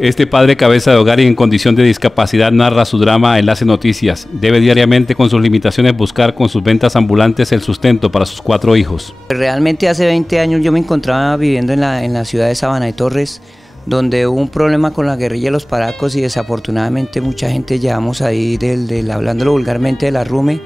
Este padre cabeza de hogar y en condición de discapacidad narra su drama en Enlace Noticias. Debe diariamente con sus limitaciones buscar con sus ventas ambulantes el sustento para sus cuatro hijos. Realmente hace 20 años yo me encontraba viviendo en la, en la ciudad de Sabana de Torres, donde hubo un problema con la guerrilla de los paracos y desafortunadamente mucha gente llevamos ahí, del, del, hablándolo vulgarmente, de la RUME,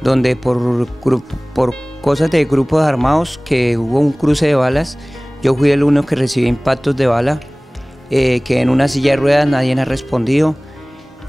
donde por, por cosas de grupos armados que hubo un cruce de balas, yo fui el uno que recibió impactos de bala eh, que en una silla de ruedas nadie ha respondido.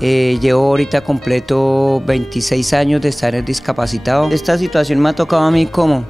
Eh, llevo ahorita completo 26 años de estar discapacitado. Esta situación me ha tocado a mí como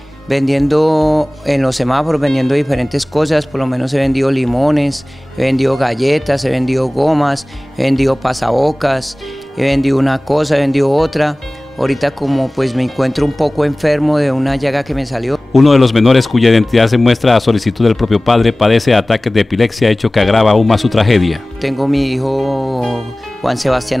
vendiendo en los semáforos, vendiendo diferentes cosas, por lo menos he vendido limones, he vendido galletas, he vendido gomas, he vendido pasabocas, he vendido una cosa, he vendido otra. Ahorita como pues me encuentro un poco enfermo de una llaga que me salió. Uno de los menores cuya identidad se muestra a solicitud del propio padre padece ataques de epilepsia, hecho que agrava aún más su tragedia. Tengo mi hijo Juan Sebastián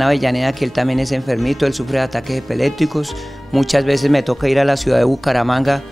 Avellaneda, que él también es enfermito, él sufre ataques epilépticos. Muchas veces me toca ir a la ciudad de Bucaramanga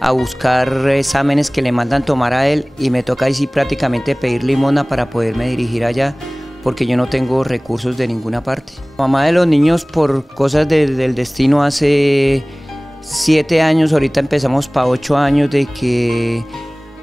a buscar exámenes que le mandan tomar a él y me toca ahí prácticamente pedir limona para poderme dirigir allá porque yo no tengo recursos de ninguna parte. Mamá de los niños por cosas del destino hace siete años, ahorita empezamos para ocho años de que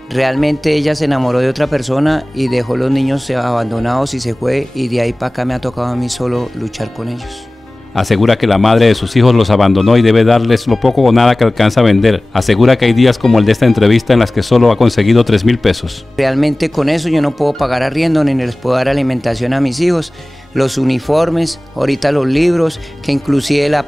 realmente ella se enamoró de otra persona y dejó los niños abandonados y se fue y de ahí para acá me ha tocado a mí solo luchar con ellos. Asegura que la madre de sus hijos los abandonó y debe darles lo poco o nada que alcanza a vender. Asegura que hay días como el de esta entrevista en las que solo ha conseguido 3 mil pesos. Realmente con eso yo no puedo pagar arriendo ni les puedo dar alimentación a mis hijos. Los uniformes, ahorita los libros, que inclusive la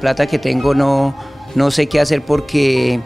plata que tengo no, no sé qué hacer porque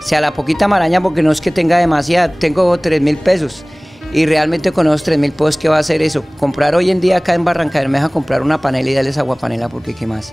sea la poquita maraña porque no es que tenga demasiada, tengo 3 mil pesos y realmente con esos 3 mil pesos, ¿qué va a hacer eso? Comprar hoy en día acá en Barranca Bermeja, comprar una panela y darles agua panela, porque qué más.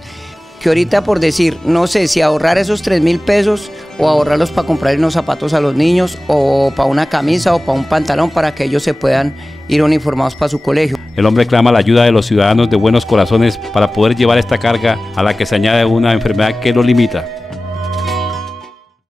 Que ahorita por decir, no sé si ahorrar esos 3 mil pesos o ahorrarlos para comprar unos zapatos a los niños o para una camisa o para un pantalón para que ellos se puedan ir uniformados para su colegio. El hombre clama la ayuda de los ciudadanos de buenos corazones para poder llevar esta carga a la que se añade una enfermedad que lo limita.